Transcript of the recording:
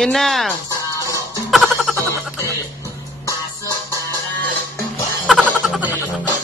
Yun na.